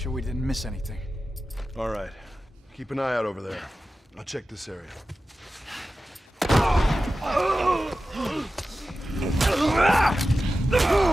Sure we didn't miss anything. All right. Keep an eye out over there. I'll check this area. Ah!